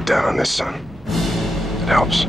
dad on this, son. It helps.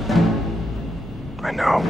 I know.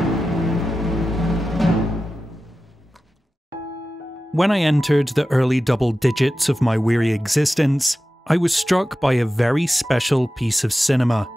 When I entered the early double digits of my weary existence, I was struck by a very special piece of cinema.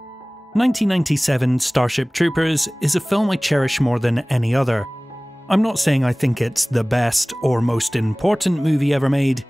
1997 Starship Troopers is a film I cherish more than any other. I'm not saying I think it's the best or most important movie ever made,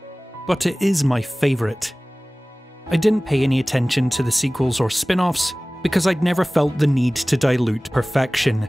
but it is my favourite. I didn't pay any attention to the sequels or spin offs because I'd never felt the need to dilute perfection.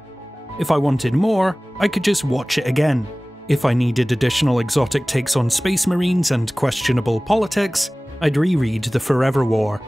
If I wanted more, I could just watch it again. If I needed additional exotic takes on space marines and questionable politics, I'd reread The Forever War.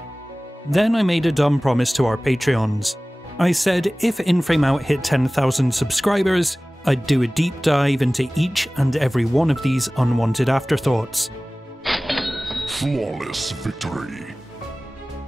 Then I made a dumb promise to our Patreons. I said if InFrame Out hit 10,000 subscribers, I'd do a deep dive into each and every one of these unwanted afterthoughts Flawless victory.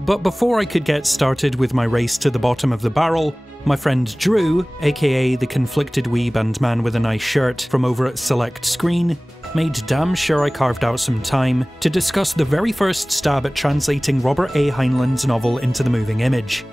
But before I could get started with my race to the bottom of the barrel, my friend Drew, aka the conflicted weeb and man with a nice shirt from over at Select Screen, made damn sure I carved out some time to discuss the very first stab at translating Robert A. Heinlein's novel into the moving image.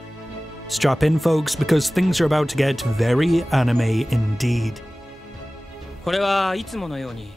Strap in, folks, because things are about to get very anime indeed. これはいつものように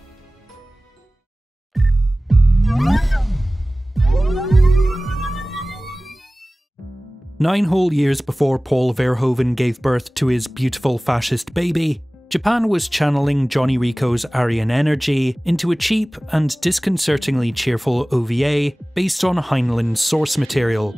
Nine whole years before Paul Verhoeven gave birth to his beautiful fascist baby, Japan was channeling Johnny Rico's Aryan energy into a cheap and disconcertingly cheerful OVA based on Heinlein's source material.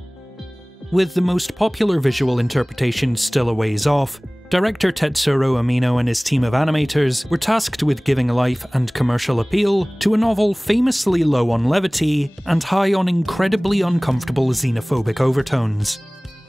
With the most popular visual interpretation still a ways off, director Tetsuro Amino and his team of animators were tasked with giving life and commercial appeal to a novel famously low on levity and high on incredibly uncomfortable xenophobic overtones.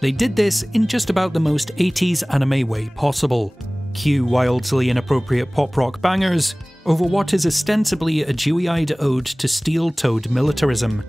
They did this in just about the most 80s anime way possible. Cue wildly inappropriate pop rock bangers over what is ostensibly a dewy eyed ode to steel toed militarism.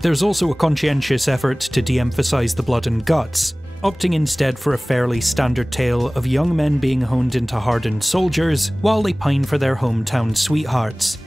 There's also a conscientious effort to de emphasise the blood and guts, opting instead for a fairly standard tale of young men being honed into hardened soldiers while they pine for their hometown sweethearts.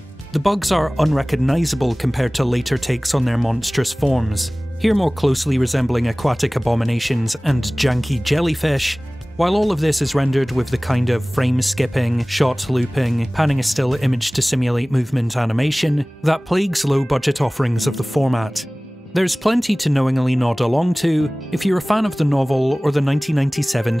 The bugs are unrecognisable compared to later takes on their monstrous forms, here more closely resembling aquatic abominations and janky jellyfish, while all of this is rendered with the kind of frame skipping, shot looping, panning a still image to simulate movement animation that plagues low budget offerings of the format. There's plenty to knowingly nod along to if you're a fan of the novel or the 1997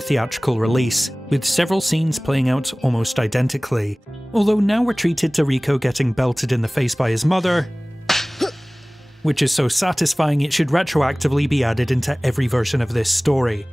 theatrical release, with several scenes playing out almost identically. Although now we're treated to Rico getting belted in the face by his mother, which is so satisfying it should retroactively be added into every version of this story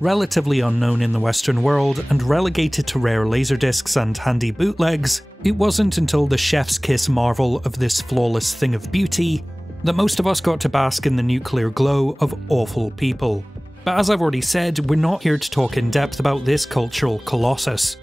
relatively unknown in the Western world and relegated to rare laserdiscs and handy bootlegs, it wasn't until the chef's kiss marvel of this flawless thing of beauty that most of us got to bask in the nuclear glow of awful people. But as I've already said, we're not here to talk in depth about this cultural colossus.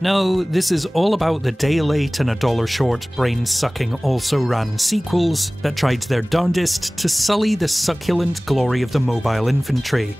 No, this is all about the day late and a dollar short, brain sucking also ran sequels that tried their darndest to sully the succulent glory of the mobile infantry,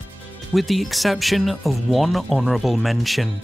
with the exception of one honourable mention.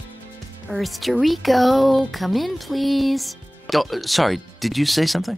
Earth to Rico, come in, please. Oh, sorry, did you say something?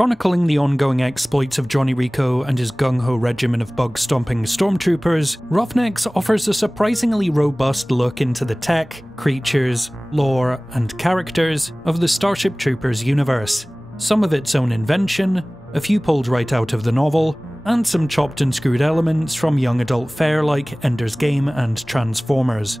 Chronicling the ongoing exploits of Johnny Rico and his gung ho regiment of bug stomping stormtroopers, Roughnecks offers a surprisingly robust look into the tech, creatures, lore, and characters of the Starship Troopers universe. Some of its own invention, a few pulled right out of the novel, and some chopped and screwed elements from young adult fare like Ender's Game and Transformers.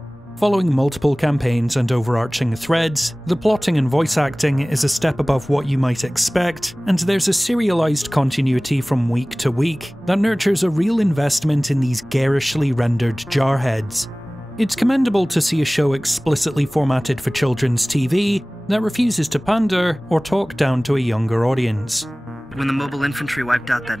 Following multiple campaigns and overarching threads, the plotting and voice acting is a step above what you might expect, and there's a serialized continuity from week to week that nurtures a real investment in these garishly rendered jarheads. It's commendable to see a show explicitly formatted for children's TV that refuses to pander or talk down to a younger audience. When the mobile infantry wiped out that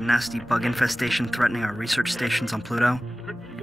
nasty bug infestation threatening our research stations on Pluto,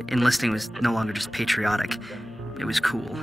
enlisting was no longer just patriotic, it was cool.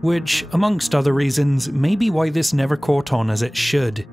Which, amongst other reasons, may be why this never caught on as it should.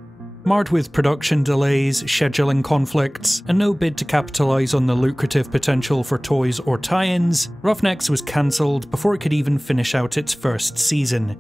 Marred with production delays, scheduling conflicts, and no bid to capitalise on the lucrative potential for toys or tie ins, Roughnecks was cancelled before it could even finish out its first season.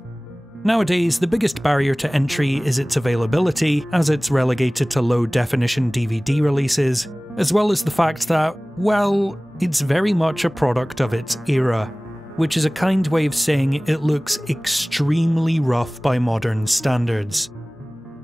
Nowadays, the biggest barrier to entry is its availability, as it's relegated to low definition DVD releases, as well as the fact that, well, it's very much a product of its era, which is a kind way of saying it looks extremely rough by modern standards.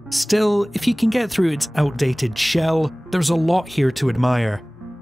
Still, if you can get through its outdated shell, there's a lot here to admire,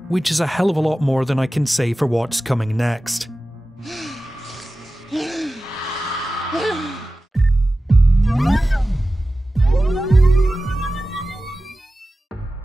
which is a hell of a lot more than I can say for what's coming next.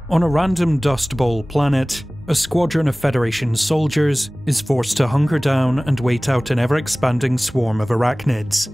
On a random Dust Bowl planet, a squadron of Federation soldiers is forced to hunker down and wait out an ever expanding swarm of arachnids.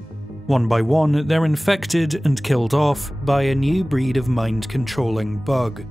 One by one, they're infected and killed off by a new breed of mind controlling bug.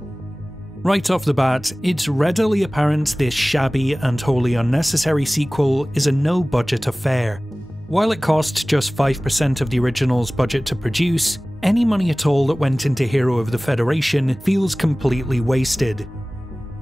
Right off the bat, it's readily apparent this shabby and wholly unnecessary sequel is a no budget affair. While it cost just 5% of the original's budget to produce, any money at all that went into Hero of the Federation feels completely wasted.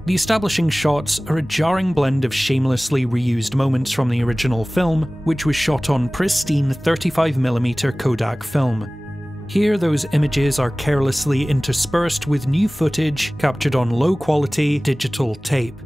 The establishing shots are a jarring blend of shamelessly reused moments from the original film, which was shot on pristine 35mm Kodak film. Here, those images are carelessly interspersed with new footage captured on low quality digital tape.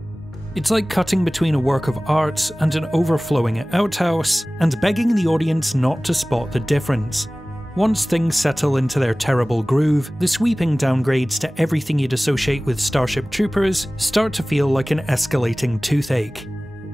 It's like cutting between a work of art and an overflowing outhouse, and begging the audience not to spot the difference. Once things settle into their terrible groove, the sweeping downgrades to everything you'd associate with Starship Troopers start to feel like an escalating toothache.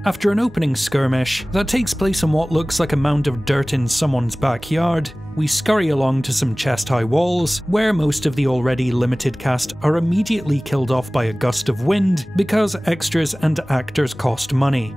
After an opening skirmish that takes place on what looks like a mound of dirt in someone's backyard, we scurry along to some chest high walls, where most of the already limited cast are immediately killed off by a gust of wind because extras and actors cost money.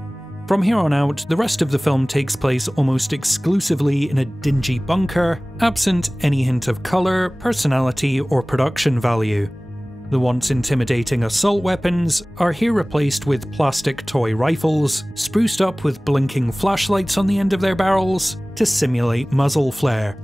From here on out, the rest of the film takes place almost exclusively in a dingy bunker, absent any hint of colour, personality, or production value. The once intimidating assault weapons are here replaced with plastic toy rifles, spruced up with blinking flashlights on the end of their barrels to simulate muzzle flare.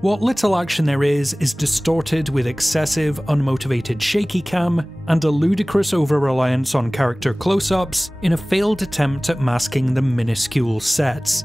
What little action there is is distorted with excessive, unmotivated shaky cam and a ludicrous over reliance on character close ups in a failed attempt at masking the minuscule sets.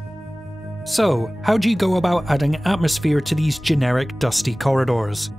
So, how do you go about adding atmosphere to these generic dusty corridors?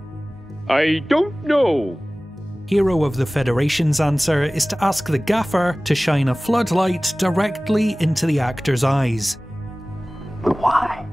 I don't know. Hero of the Federation's answer is to ask the gaffer to shine a floodlight directly into the actor's eyes. But why?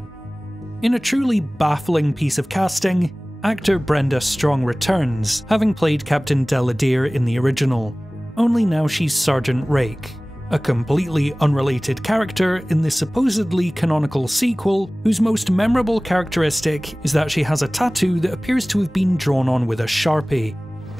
In a truly baffling piece of casting, actor Brenda Strong returns, having played Captain Deladier in the original. Only now she's Sergeant Rake, a completely unrelated character in the supposedly canonical sequel, whose most memorable characteristic is that she has a tattoo that appears to have been drawn on with a sharpie.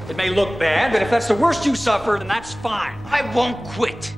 It may look bad, but if that's the worst you suffer, then that's fine. I won't quit.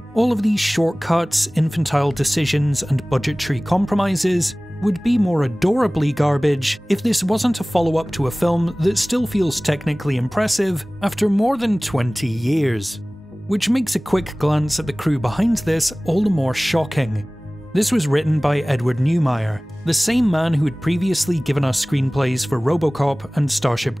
All of these shortcuts, infantile decisions, and budgetary compromises would be more adorably garbage if this wasn't a follow up to a film that still feels technically impressive after more than 20 years. Which makes a quick glance at the crew behind this all the more shocking. This was written by Edward Neumeier, the same man who had previously given us screenplays for Robocop and Starship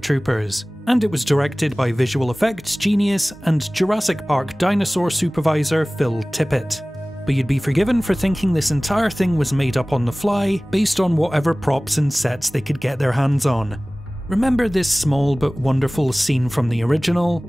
Troopers, and it was directed by visual effects genius and Jurassic Park dinosaur supervisor Phil Tippett but you'd be forgiven for thinking this entire thing was made up on the fly based on whatever props and sets they could get their hands on. Remember this small but wonderful scene from the original?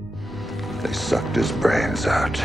They sucked his brains out.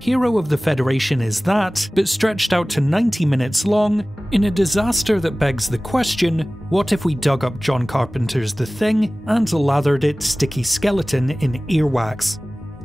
Hero of the Federation is that, but stretched out to 90 minutes long, in a disaster that begs the question what if we dug up John Carpenter's The Thing and lathered its sticky skeleton in earwax?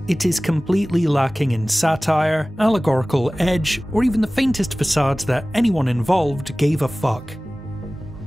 It is completely lacking in satire, allegorical edge, or even the faintest facade that anyone involved gave a fuck.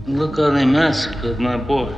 Look how they massacred my boy.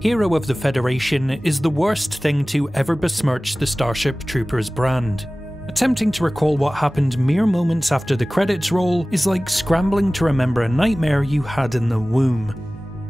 Hero of the Federation is the worst thing to ever besmirch the Starship Troopers brand. Attempting to recall what happened mere moments after the credits roll is like scrambling to remember a nightmare you had in the womb.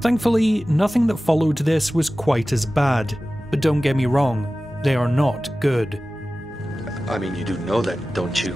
Thankfully, nothing that followed this was quite as bad, but don't get me wrong, they are not good. I mean, you do know that, don't you?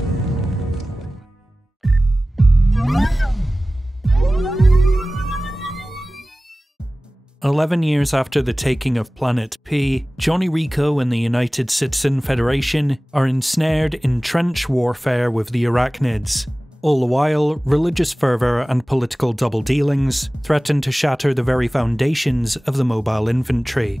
11 years after the taking of Planet P, Johnny Rico and the United Citizen Federation are ensnared in trench warfare with the Arachnids. All the while, religious fervour and political double dealings threaten to shatter the very foundations of the mobile infantry.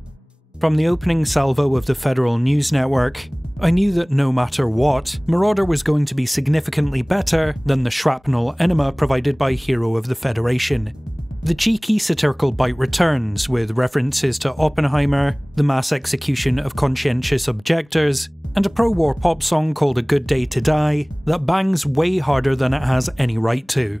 From the opening salvo of the Federal News Network, I knew that no matter what, Marauder was going to be significantly better than the shrapnel enema provided by Hero of the Federation. The cheeky satirical bite returns, with references to Oppenheimer, the mass execution of conscientious objectors, and a pro war pop song called A Good Day to Die that bangs way harder than it has any right to. Would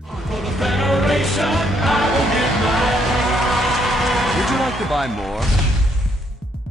you like to buy more?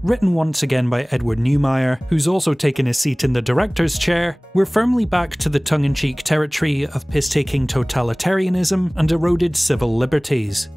Written once again by Edward Neumeier, who's also taken a seat in the director's chair, we're firmly back to the tongue in cheek territory of piss taking totalitarianism and eroded civil liberties.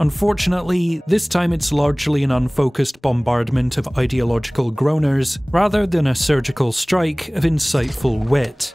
Unfortunately, this time it's largely an unfocused bombardment of ideological groaners rather than a surgical strike of insightful wit.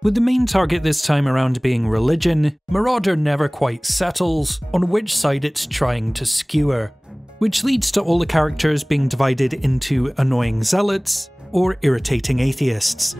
With the main target this time around being religion, Marauder never quite settles on which side it's trying to skewer which leads to all the characters being divided into annoying zealots or irritating atheists.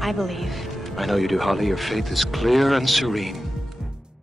I believe. I know you do, Holly. Your faith is clear and serene.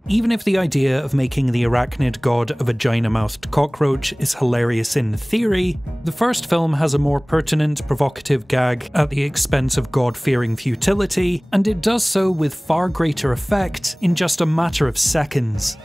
Even if the idea of making the arachnid god of a vagina mouthed cockroach is hilarious in theory, the first film has a more pertinent, provocative gag at the expense of God fearing futility, and it does so with far greater effect in just a matter of seconds.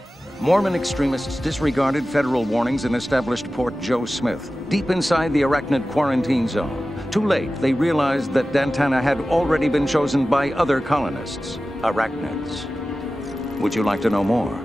Mormon extremists disregarded federal warnings and established Port Joe Smith, deep inside the arachnid quarantine zone. Too late, they realized that Dantana had already been chosen by other colonists, arachnids. Would you like to know more?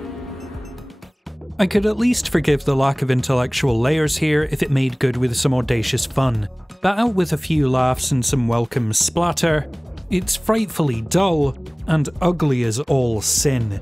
I could at least forgive the lack of intellectual layers here if it made good with some audacious fun. But out with a few laughs and some welcome splatter, it's frightfully dull and ugly as all sin.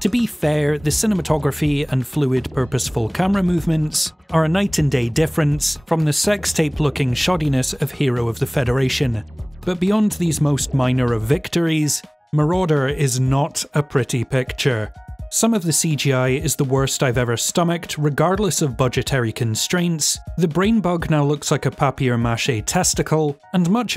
To be fair, the cinematography and fluid, purposeful camera movements are a night and day difference from the sex tape looking shoddiness of Hero of the Federation. But beyond these most minor of victories, Marauder is not a pretty picture. Some of the CGI is the worst I've ever stomached, regardless of budgetary constraints. The brain bug now looks like a papier mache testicle, and much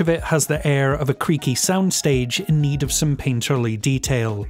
of it has the air of a creaky soundstage in need of some painterly detail.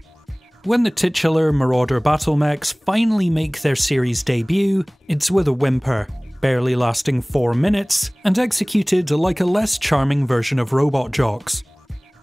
When the titular Marauder battle mechs finally make their series debut, it's with a whimper, barely lasting 4 minutes, and executed like a less charming version of Robot Jox.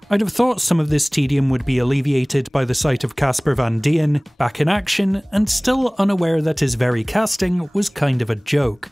I'd have thought some of this tedium would be alleviated by the sight of Casper Van Dien back in action, and still unaware that his very casting was kind of a joke.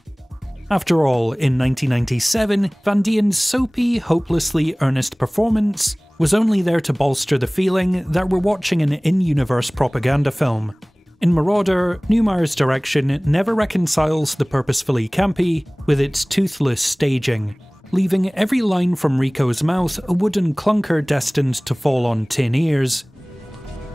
After all, in 1997, Van Dien's soapy, hopelessly earnest performance was only there to bolster the feeling that we're watching an in universe propaganda film. In Marauder, Neumeier's direction never reconciles the purposefully campy with its toothless staging, leaving every line from Rico's mouth a wooden clunker destined to fall on tin ears.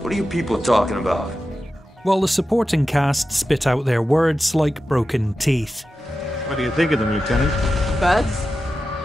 What are you people talking about? While the supporting cast spit out their words like broken teeth. What do you think of them, Lieutenant? Buds?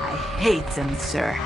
I hate them, sir.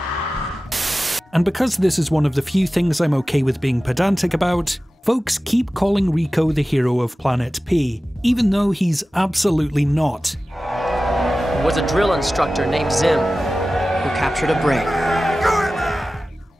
And because this is one of the few things I'm okay with being pedantic about, folks keep calling Rico the hero of Planet P, even though he's absolutely not. It was a drill instructor named Zim who captured a brain.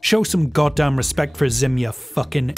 Show some goddamn respect for Zim, you fucking.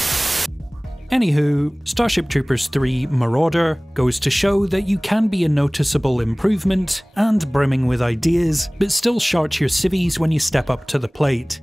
Anywho, Starship Troopers 3 Marauder goes to show that you can be a noticeable improvement and brimming with ideas, but still short your civvies when you step up to the plate.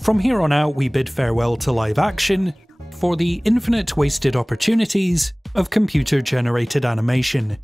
From here on out, we bid farewell to live action for the infinite wasted opportunities of computer generated animation.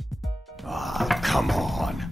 Ah, oh, come on.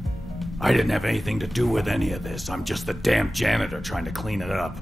I didn't have anything to do with any of this. I'm just the damn janitor trying to clean it up.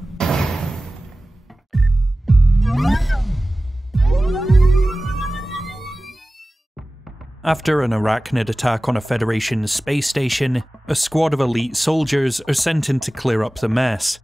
After an arachnid attack on a Federation space station, a squad of elite soldiers are sent in to clear up the mess.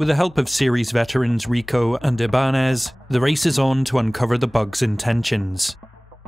With the help of series veterans Rico and Ibanez, the race is on to uncover the bug's intentions.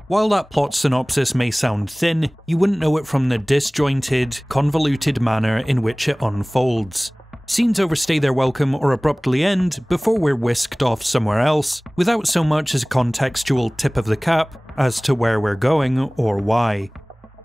While that plot synopsis may sound thin, you wouldn't know it from the disjointed, convoluted manner in which it unfolds. Scenes overstay their welcome or abruptly end before we're whisked off somewhere else, without so much as a contextual tip of the cap as to where we're going or why.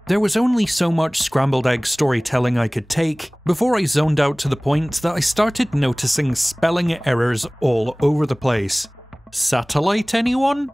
There was only so much scrambled egg storytelling I could take before I zoned out to the point that I started noticing spelling errors all over the place. Satellite, anyone?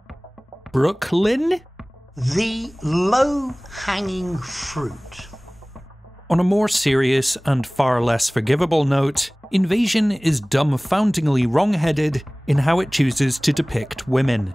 Brooklyn? The low hanging fruit. On a more serious and far less forgivable note, Invasion is dumbfoundingly wrong-headed in how it chooses to depict women.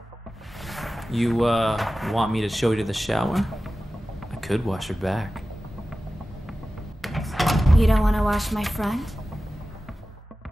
You, uh, want me to show you the shower? I could wash her back. You don't want to wash my front?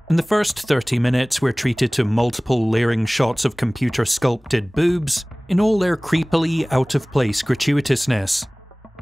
In the first 30 minutes, we're treated to multiple leering shots of computer sculpted boobs, in all their creepily out of place gratuitousness.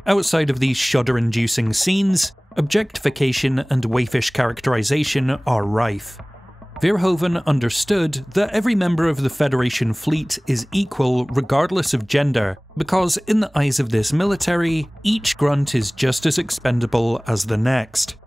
Outside of these shudder inducing scenes, objectification and waifish characterization are rife. Verhoeven understood that every member of the Federation fleet is equal regardless of gender, because in the eyes of this military, each grunt is just as expendable as the next.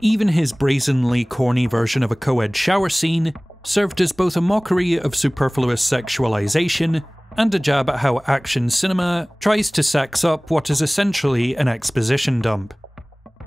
Even his brazenly corny version of a co ed shower scene served as both a mockery of superfluous sexualization and a jab at how action cinema tries to sex up what is essentially an exposition dump.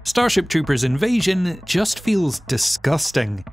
Starship Troopers Invasion just feels disgusting.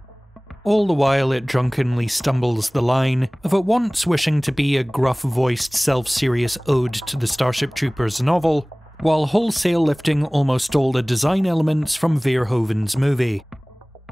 All the while, it drunkenly stumbles the line of at once wishing to be a gruff voiced, self serious ode to the Starship Troopers novel, while wholesale lifting almost all the design elements from Verhoeven's movie.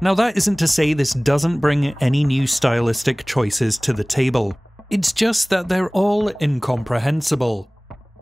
Now, that isn't to say this doesn't bring any new stylistic choices to the table. It's just that they're all incomprehensible.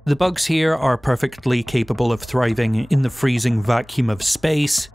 The bugs here are perfectly capable of thriving in the freezing vacuum of space.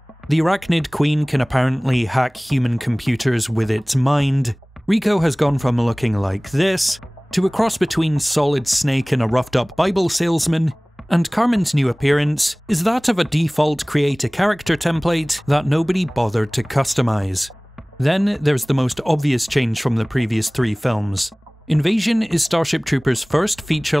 The Arachnid Queen can apparently hack human computers with its mind. Rico has gone from looking like this to a cross between Solid Snake and a roughed up Bible salesman, and Carmen's new appearance is that of a default create a character template that nobody bothered to customize. Then there's the most obvious change from the previous three films. Invasion is Starship Troopers' first feature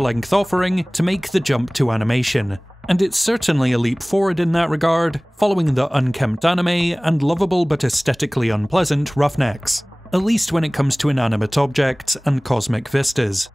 length offering to make the jump to animation, and it's certainly a leap forward in that regard, following the unkempt anime and lovable but aesthetically unpleasant Roughnecks, at least when it comes to inanimate objects and cosmic vistas.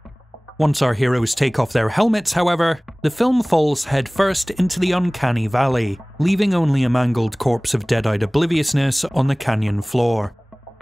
Once our heroes take off their helmets, however, the film falls headfirst into the uncanny valley, leaving only a mangled corpse of dead-eyed obliviousness on the canyon floor.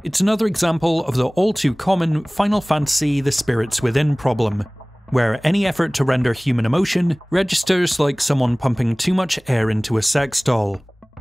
It's another example of the all too common Final Fantasy The Spirits Within problem, where any effort to render human emotion registers like someone pumping too much air into a sex doll.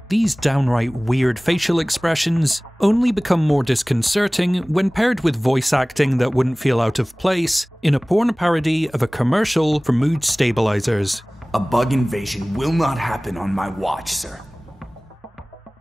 These downright weird facial expressions only become more disconcerting when paired with voice acting that wouldn't feel out of place in a porn parody of a commercial for mood stabilizers. A bug invasion will not happen on my watch, sir.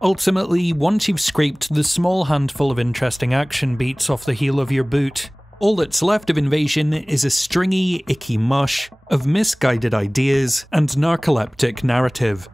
Ultimately, once you've scraped the small handful of interesting action beats off the heel of your boot, all that's left of Invasion is a stringy, icky mush of misguided ideas and narcoleptic narrative.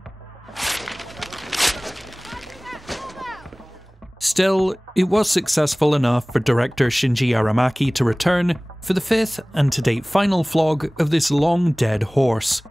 Still, it was successful enough for director Shinji Aramaki to return for the fifth and to date final flog of this long dead horse.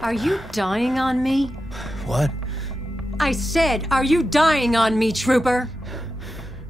Are you dying on me? What? I said, are you dying on me, Trooper?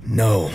No.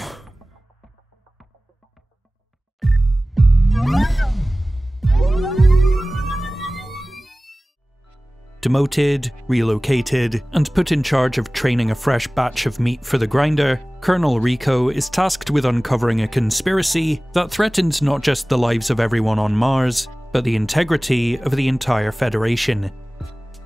Demoted, relocated, and put in charge of training a fresh batch of meat for the grinder, Colonel Rico is tasked with uncovering a conspiracy that threatens not just the lives of everyone on Mars, but the integrity of the entire Federation.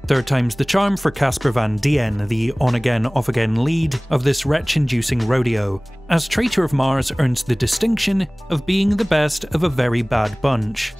Third time's the charm for Casper Van Dien, the on again, off again lead of this wretch inducing rodeo, as Traitor of Mars earns the distinction of being the best of a very bad bunch.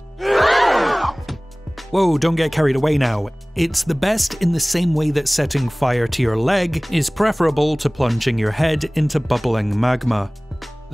Whoa, don't get carried away now. It's the best in the same way that setting fire to your leg is preferable to plunging your head into bubbling magma.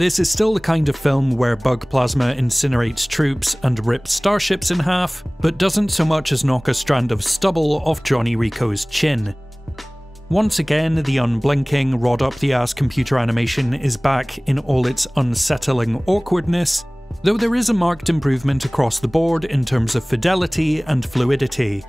This is still the kind of film where bug plasma incinerates troops and rips starships in half, but doesn't so much as knock a strand of stubble off Johnny Rico's chin. Once again, the unblinking, rod up the ass computer animation is back in all its unsettling awkwardness, though there is a marked improvement across the board in terms of fidelity and fluidity.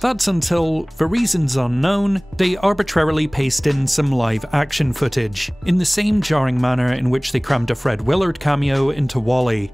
That's until, for reasons unknown, they arbitrarily paste in some live action footage, in the same jarring manner in which they crammed a Fred Willard cameo into WALL-E.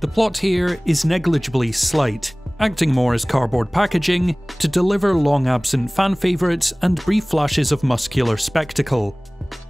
The plot here is negligibly slight, acting more as cardboard packaging to deliver long absent fan favourites and brief flashes of muscular spectacle.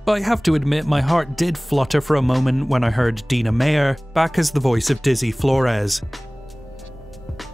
But I have to admit my heart did flutter for a moment when I heard Dina Meyer back as the voice of Dizzy Flores.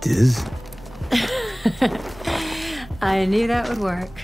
Diz? I knew that would work.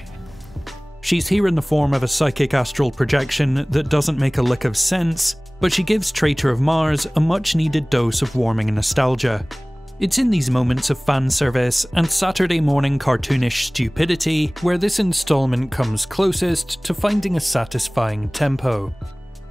She's here in the form of a psychic astral projection that doesn't make a lick of sense, but she gives Traitor of Mars a much needed dose of warming nostalgia. It's in these moments of fan service and Saturday morning cartoonish stupidity where this installment comes closest to finding a satisfying tempo.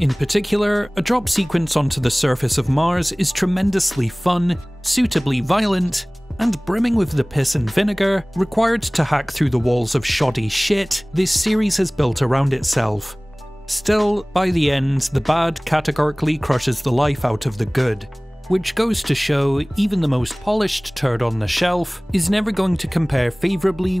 In particular, a drop sequence onto the surface of Mars is tremendously fun, suitably violent, and brimming with the piss and vinegar required to hack through the walls of shoddy shit this series has built around itself. Still, by the end, the bad categorically crushes the life out of the good, which goes to show even the most polished turd on the shelf is never going to compare favourably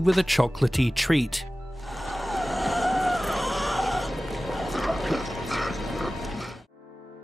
with a chocolatey treat.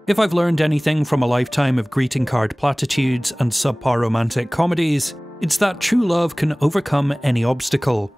If I've learned anything from a lifetime of greeting card platitudes and subpar romantic comedies, it's that true love can overcome any obstacle.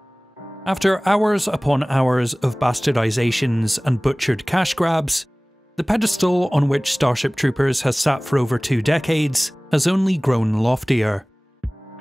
After hours upon hours of bastardizations and butchered cash grabs, the pedestal on which Starship Troopers has sat for over two decades has only grown loftier.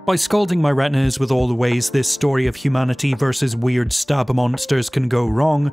By scalding my retinas with all the ways this story of humanity versus weird stab monsters can go wrong,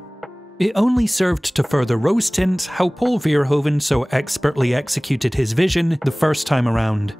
it only served to further rose tint how Paul Verhoeven so expertly executed his vision the first time around.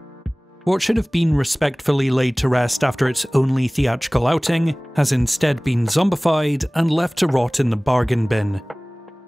What should have been respectfully laid to rest after its only theatrical outing has instead been zombified and left to rot in the bargain bin.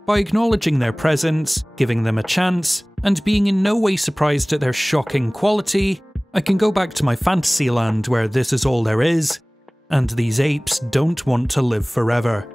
By acknowledging their presence, giving them a chance, and being in no way surprised at their shocking quality, I can go back to my fantasy land where this is all there is, and these apes don't want to live forever.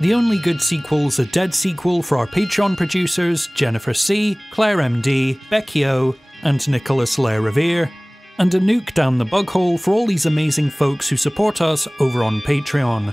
The only good sequel's a dead sequel for our Patreon producers Jennifer C., Claire MD, Becky O, and Nicholas Lair Revere, and a nuke down the bug hole for all these amazing folks who support us over on Patreon.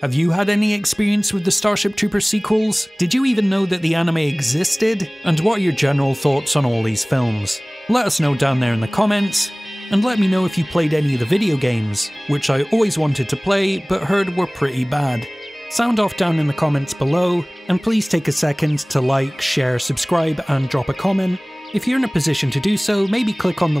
Have you had any experience with the Starship Troopers sequels? Did you even know that the anime existed? And what are your general thoughts on all these films? Let us know down there in the comments, and let me know if you played any of the video games, which I always wanted to play but heard were pretty bad. Sound off down in the comments below, and please take a second to like, share, subscribe, and drop a comment. If you're in a position to do so, maybe click on the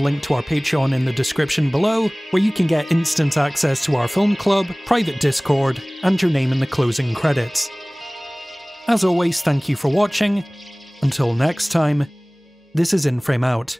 link to our Patreon in the description below, where you can get instant access to our film club, private Discord, and your name in the closing credits. As always, thank you for watching. Until next time, this is InFrame Out.